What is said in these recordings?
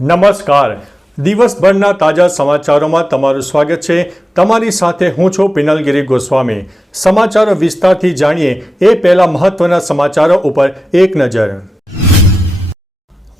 નમસ્કાર. દિવસભરના તાજા સમાચારોમાં તમારું સ્વાગત છે. તમારી સાથે હું છું પિનલગીરી ગોસ્વામી. સમાચારો વિસ્તારથી જાણીએ એ પહેલા મહત્વના સમાચારો ઉપર એક નજર.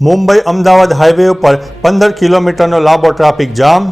મુંબઈ અમદાવાદ હાઈવે ઉપર પંદર કિલોમીટરનો લાંબો ટ્રાફિક જામ.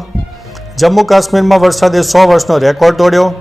જમ્મુ કાશ્મીરમાં વરસાદે સો વર્ષનો રેકોર્ડ તોડ્યો.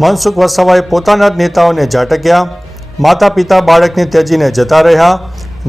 મનસુખ વસાવાએ પોતાના જ નેતાઓને ઝાટક્યા. માતા પિતા બાળકની ત્યજીને જતા રહ્યા.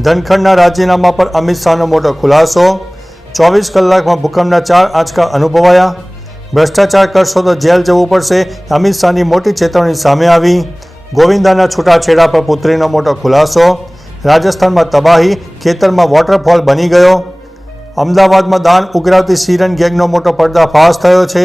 ધનખડના રાજીનામા પર અમિત શાહનો મોટો ખુલાસો. ચોવીસ કલાકમાં ભૂકંપના ચાર આંચકા અનુભવાયા. ભ્રષ્ટાચાર કરશો તો જેલ જવું પડશે, અમિત શાહની મોટી ચેતવણી સામે આવી. ગોવિંદાના છૂટાછેડા પર પુત્રીનો મોટો ખુલાસો. રાજસ્થાનમાં તબાહી, ખેતરમાં વોટરફોલ બની ગયો. અમદાવાદમાં દાન ઉઘરાવતી સિરન ગેંગનો મોટો પડદાફાશ થયો છે.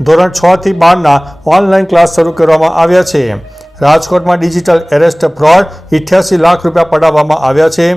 ધોરણ છ થી બારના ઓનલાઈન ક્લાસ શરૂ કરવામાં આવ્યા છે. રાજકોટમાં ડિજિટલ એરેસ્ટ ફ્રોડ, ઇઠ્યાસી લાખ રૂપિયા પડાવવામાં આવ્યા છે.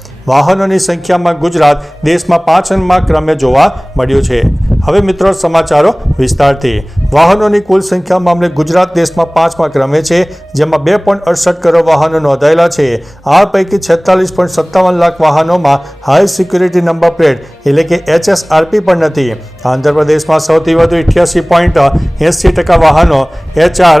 વાહનોની સંખ્યામાં ગુજરાત દેશમાં પાંચમાં ક્રમે જોવા મળ્યું છે. હવે મિત્રો સમાચારો વિસ્તારથી. વાહનોની કુલ સંખ્યા મામલે ગુજરાત દેશમાં પાંચમાં ક્રમે છે, જેમાં બે પોઈન્ટ અડસઠ કરોડ વાહનો નોંધાયેલા છે. આ પૈકી છેતાલીસ પોઈન્ટ સત્તાવન લાખ વાહનોમાં હાઈ સિક્યુરિટી નંબર પ્લેટ, એટલે કે એચએસઆરપી પણ નથી. આંધ્રપ્રદેશમાં સૌથી વધુ ઇઠ્યાસી પોઈન્ટ એંસી ટકા વાહનો એચઆર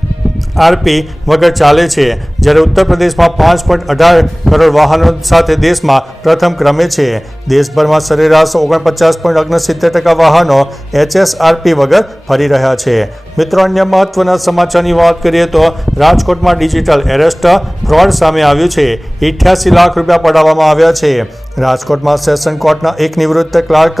આરપી વગર ચાલે છે. જ્યારે ઉત્તર પ્રદેશમાં પાંચ પોઈન્ટ અઢાર કરોડ વાહનો સાથે દેશમાં પ્રથમ ક્રમે છે. દેશભરમાં સરેરાશ ઓગણપચાસ પોઈન્ટ ઓગણસિત્તેર ટકા વાહનો એચએસઆરપી વગર ફરી રહ્યા છે. મિત્રો, અન્ય મહત્વના સમાચારની વાત કરીએ તો રાજકોટમાં ડિજિટલ એરેસ્ટ ફ્રોડ સામે આવ્યું છે. ઇઠ્યાસી લાખ રૂપિયા પડાવવામાં આવ્યા છે. રાજકોટમાં સેશન કોર્ટના એક નિવૃત્ત ક્લાર્ક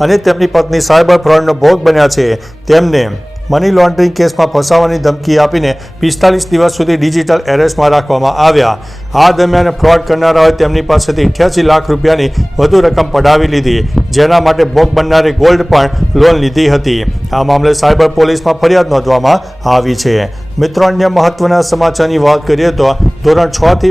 અને તેમની પત્ની સાયબર ફ્રોડનો ભોગ બન્યા છે. તેમને મની લોન્ડરિંગ કેસમાં ફસાવાની ધમકી આપીને પિસ્તાલીસ દિવસ સુધી ડિજિટલ એરેસ્ટમાં રાખવામાં આવ્યા. આ દરમિયાન ફ્રોડ કરનારાઓએ તેમની પાસેથી અઠ્યાસી લાખ રૂપિયાની વધુ રકમ પડાવી લીધી. જેના માટે ભોગ બનનારી ગોલ્ડ પણ લોન લીધી હતી. આ મામલે સાયબર પોલીસમાં ફરિયાદ નોંધવામાં આવી છે. મિત્રો, અન્ય મહત્વના સમાચારની વાત કરીએ તો ધોરણ છ થી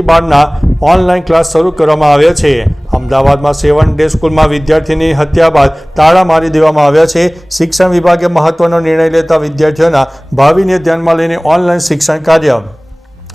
બારના ઓનલાઈન ક્લાસ શરૂ કરવામાં આવ્યા છે. અમદાવાદમાં સેવન ડે સ્કૂલમાં વિદ્યાર્થીની હત્યા બાદ તાળા મારી દેવામાં આવ્યા છે. શિક્ષણ વિભાગે મહત્વનો નિર્ણય લેતા વિદ્યાર્થીઓના ભાવિને ધ્યાનમાં લઈને ઓનલાઈન શિક્ષણ કાર્ય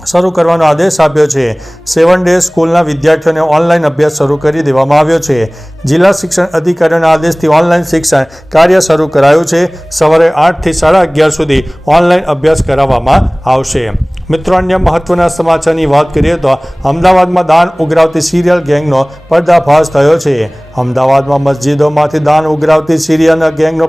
શરૂ કરવાનો આદેશ આપ્યો છે. સેવન ડે સ્કૂલના વિદ્યાર્થીઓને ઓનલાઈન અભ્યાસ શરૂ કરી દેવામાં આવ્યો છે. જિલ્લા શિક્ષણ અધિકારીઓના આદેશથી ઓનલાઈન શિક્ષણ કાર્ય શરૂ કરાયું છે. સવારે આઠથી સાડા અગિયાર સુધી ઓનલાઈન અભ્યાસ કરાવવામાં આવશે. મિત્રો, અન્ય મહત્વના સમાચારની વાત કરીએ તો અમદાવાદમાં દાન ઉઘરાવતી સિરિયલ ગેંગનો પર્દાફાશ થયો છે. અમદાવાદમાં મસ્જિદોમાંથી દાન ઉઘરાવતી સિરિયન ગેંગનો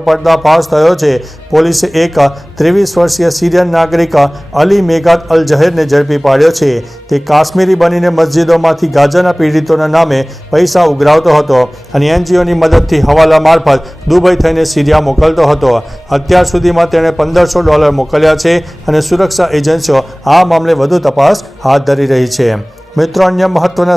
પર્દાફાશ થયો છે. પોલીસે એક ત્રેવીસ વર્ષીય સિરિયન નાગરિક અલી મેઘાત અલ જહેરને ઝડપી પાડ્યો છે. તે કાશ્મીરી બનીને મસ્જિદોમાંથી ગાજાના પીડિતોના નામે પૈસા ઉઘરાવતો હતો અને એનજીઓની મદદથી હવાલા મારફત દુબઈ થઈને સિરિયા મોકલતો હતો. અત્યાર સુધીમાં તેણે પંદરસો ડોલર મોકલ્યા છે અને સુરક્ષા એજન્સીઓ આ મામલે વધુ તપાસ હાથ ધરી રહી છે. મિત્રો, અન્ય મહત્વના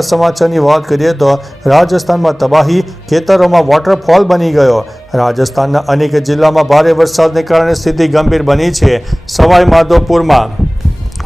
સમાચારની વાત કરીએ તો રાજસ્થાનમાં તબાહી, ખેતરોમાં વોટરફોલ બની ગયો. રાજસ્થાનના અનેક જિલ્લામાં ભારે વરસાદને કારણે સ્થિતિ ગંભીર બની છે. સવાઈ માધોપુરમાં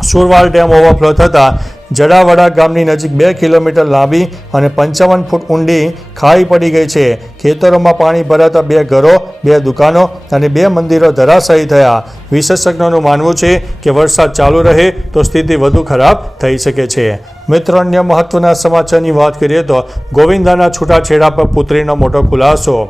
સુરવાલ ડેમ ઓવરફ્લો થતાં જડાવડા ગામની નજીક બે કિલોમીટર લાંબી અને પંચાવન ફૂટ ઊંડી ખાઈ પડી ગઈ છે. ખેતરોમાં પાણી ભરાતા બે ઘરો, બે દુકાનો અને બે મંદિરો ધરાશાયી થયા. વિશેષજ્ઞોનું માનવું છે કે વરસાદ ચાલુ રહે તો સ્થિતિ વધુ ખરાબ થઈ શકે છે. મિત્રો, અન્ય મહત્વના સમાચારની વાત કરીએ તો ગોવિંદાના છૂટાછેડા પર પુત્રીનો મોટો ખુલાસો.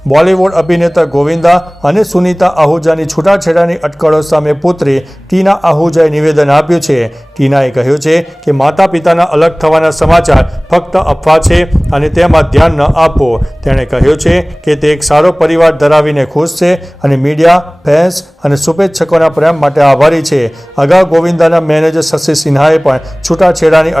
બોલિવૂડ અભિનેતા ગોવિંદા અને સુનીતા આહુજાની છૂટાછેડાની અટકળો સામે પુત્રી ટીના આહુજાએ નિવેદન આપ્યું છે. ટીનાએ કહ્યું છે કે માતા પિતાના અલગ થવાના સમાચાર ફક્ત અફવા છે અને તેમાં ધ્યાન ન આપો. તેણે કહ્યું છે કે તે એક સારો પરિવાર ધરાવીને ખુશ છે અને મીડિયા, ફેન્સ અને શુભેચ્છકોના પ્રેમ માટે આભારી છે. અગાઉ ગોવિંદાના મેનેજર શશી સિન્હાએ પણ છૂટાછેડાની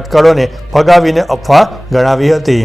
અટકળોને ફગાવીને અફવા ગણાવી હતી.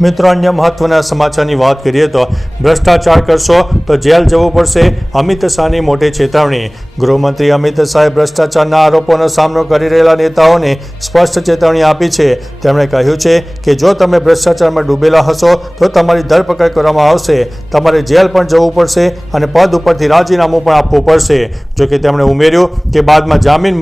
મિત્રો, અન્ય મહત્વના સમાચારની વાત કરીએ તો ભ્રષ્ટાચાર કરશો તો જેલ જવું પડશે, અમિત શાહની મોટી ચેતવણી. ગૃહમંત્રી અમિત શાહે ભ્રષ્ટાચારના આરોપોનો સામનો કરી રહેલા નેતાઓને સ્પષ્ટ ચેતવણી આપી છે. તેમણે કહ્યું છે કે જો તમે ભ્રષ્ટાચારમાં ડૂબેલા હશો, તો તમારી ધરપકડ કરવામાં આવશે. તમારે જેલ પણ જવું પડશે અને પદ ઉપરથી રાજીનામું પણ આપવું પડશે. જોકે તેમણે ઉમેર્યું કે બાદમાં જામીન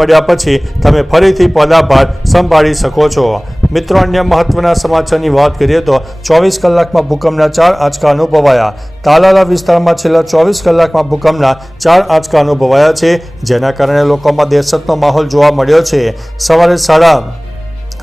મળ્યા પછી તમે ફરીથી પદાભાર સંભાળી શકો છો. મિત્રો, અન્ય મહત્વના સમાચારની વાત કરીએ તો ચોવીસ કલાકમાં ભૂકંપના ચાર આંચકા અનુભવાયા. તાલાલા વિસ્તારમાં છેલ્લા ચોવીસ કલાકમાં ભૂકંપના ચાર આંચકા અનુભવાયા છે, જેના કારણે લોકોમાં દહેશતનો માહોલ જોવા મળ્યો છે. સવારે સાડા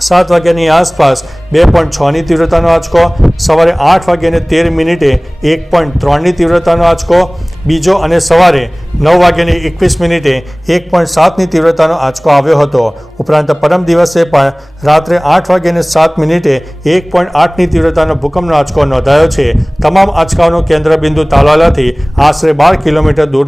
સાત વાગ્યાની આસપાસ બે પોઈન્ટ છની તીવ્રતાનો આંચકો, સવારે આઠ વાગ્યાને તેર મિનિટે એક પોઈન્ટ ત્રણની તીવ્રતાનો આંચકો, બીજો અને સવારે નવ વાગ્યાને એકવીસ મિનિટે એક પોઈન્ટ સાતની તીવ્રતાનો આંચકો આવ્યો હતો. ઉપરાંત પરમ દિવસે પણ રાત્રે આઠ વાગ્યાને સાત મિનિટે એક પોઈન્ટ આઠની તીવ્રતાનો ભૂકંપનો આંચકો નોંધાયો છે. તમામ આંચકાઓનું કેન્દ્રબિંદુ તાલાલાથી આશરે બાર કિલોમીટર દૂર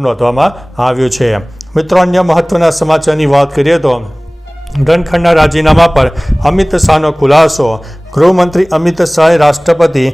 નોંધવામાં આવ્યું છે. મિત્રો, અન્ય મહત્વના સમાચારની વાત કરીએ તો ધનખડના રાજીનામા પર અમિત શાહનો ખુલાસો. ગૃહમંત્રી અમિત શાહે રાષ્ટ્રપતિ,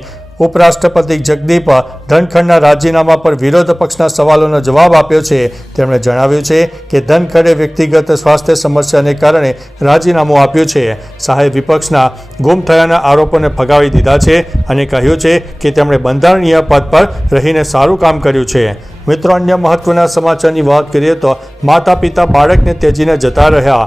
ઉપરાષ્ટ્રપતિ જગદીપ ધનખડના રાજીનામા પર વિરોધ પક્ષના સવાલોનો જવાબ આપ્યો છે. તેમણે જણાવ્યું છે કે ધનખડે વ્યક્તિગત સ્વાસ્થ્ય સમસ્યાને કારણે રાજીનામું આપ્યું છે. શાહે વિપક્ષના ગુમ થયાના આરોપોને ફગાવી દીધા છે અને કહ્યું છે કે તેમણે બંધારણીય પદ પર રહીને સારું કામ કર્યું છે. મિત્રો, અન્ય મહત્વના સમાચારની વાત કરીએ તો માતા પિતા બાળકને તેજીને જતા રહ્યા.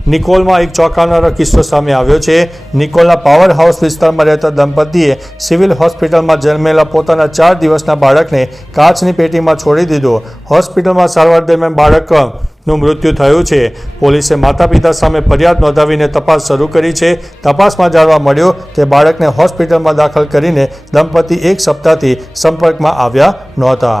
નિકોલમાં એક ચોંકાવનારો કિસ્સો સામે આવ્યો છે. નિકોલના પાવર હાઉસ વિસ્તારમાં રહેતા દંપતીએ સિવિલ હોસ્પિટલમાં જન્મેલા પોતાના ચાર દિવસના બાળકને કાચની પેટીમાં છોડી દીધો. હોસ્પિટલમાં સારવાર દરમિયાન બાળકનું મૃત્યુ થયું છે. પોલીસે માતા પિતા સામે ફરિયાદ નોંધાવીને તપાસ શરૂ કરી છે. તપાસમાં જાણવા મળ્યો કે બાળકને હોસ્પિટલમાં દાખલ કરીને દંપતી એક સપ્તાહથી સંપર્કમાં આવ્યા નહોતા.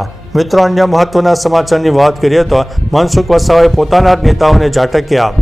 મિત્રો, અન્ય મહત્વના સમાચારની વાત કરીએ તો મનસુખ વસાવાએ પોતાના જ નેતાઓને ઝાટક્યા.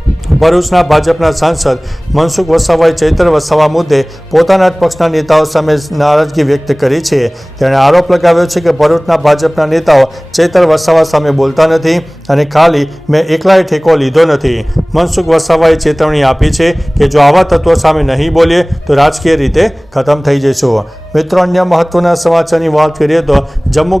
ભરૂચના ભાજપના સાંસદ મનસુખ વસાવાએ ચૈતર વસાવા મુદ્દે પોતાના જ પક્ષના નેતાઓ સામે નારાજગી વ્યક્ત કરી છે. તેણે આરોપ લગાવ્યો છે કે ભરૂચના ભાજપના નેતાઓ ચૈતર વસાવા સામે બોલતા નથી. અને ખાલી મેં એકલાએ ઠેકો લીધો નથી. મનસુખ વસાવાએ ચેતવણી આપી છે કે જો આવા તત્વો સામે નહીં બોલીએ, તો રાજકીય રીતે ખતમ થઈ જઈશું. મિત્રો, અન્ય મહત્વના સમાચારની વાત કરીએ તો જમ્મુ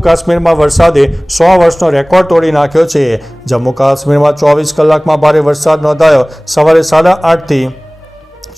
કાશ્મીરમાં વરસાદે સો વર્ષનો રેકોર્ડ તોડી નાખ્યો છે. જમ્મુ કાશ્મીરમાં ચોવીસ કલાકમાં ભારે વરસાદ નોંધાયો. સવારે સાડા આઠથી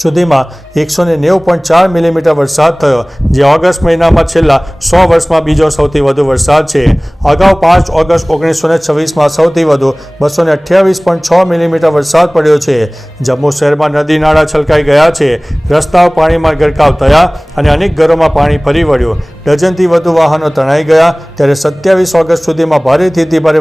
સુધીમાં એકસો ને નેવું પોઈન્ટ ચાર મિલીમીટર વરસાદ થયો, જે ઓગસ્ટ મહિનામાં છેલ્લા સો વર્ષમાં બીજો સૌથી વધુ વરસાદ છે. અગાઉ પાંચ ઓગસ્ટ ઓગણીસો ને છવ્વીસમાં સૌથી વધુ બસો ને અઠ્યાવીસ પોઈન્ટ છ મિલીમીટર વરસાદ પડ્યો છે. જમ્મુ શહેરમાં નદી નાળા છલકાઈ ગયા છે. રસ્તાઓ પાણીમાં ગરકાવ થયા અને અનેક ઘરોમાં પાણી ફરી વળ્યું. ડઝનથી વધુ વાહનો તણાઈ ગયા. ત્યારે સત્યાવીસ ઓગસ્ટ સુધીમાં ભારેથી અતિભારે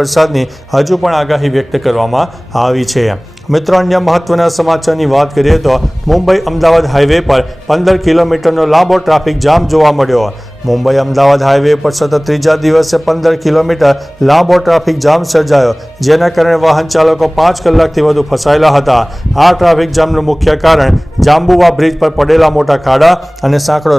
વરસાદની હજુ પણ આગાહી વ્યક્ત કરવામાં આવી છે. મિત્રો, અન્ય મહત્વના સમાચારની વાત કરીએ તો મુંબઈ અમદાવાદ હાઈવે પર પંદર કિલોમીટરનો લાંબો ટ્રાફિક જામ જોવા મળ્યો. મુંબઈ અમદાવાદ હાઈવે પર સતત ત્રીજા દિવસે પંદર કિલોમીટર લાંબો ટ્રાફિક જામ સર્જાયો, જેના કારણે વાહન ચાલકો પાંચ કલાકથી વધુ ફસાયેલા હતા. આ ટ્રાફિક જામનું મુખ્ય કારણ જાંબુવા બ્રિજ પર પડેલા મોટા ખાડા અને સાંકડો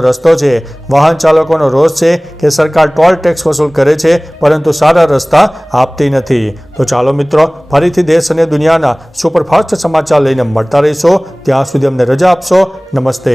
રસ્તો છે. વાહન ચાલકોનો રોષ છે કે સરકાર ટોલ ટેક્સ વસૂલ કરે છે, પરંતુ સારા રસ્તા આપતી નથી. તો ચાલો મિત્રો, ફરીથી દેશ અને દુનિયાના સુપરફાસ્ટ સમાચાર લઈને મળતા રહીશો. ત્યાં સુધી અમને રજા આપશો. નમસ્તે.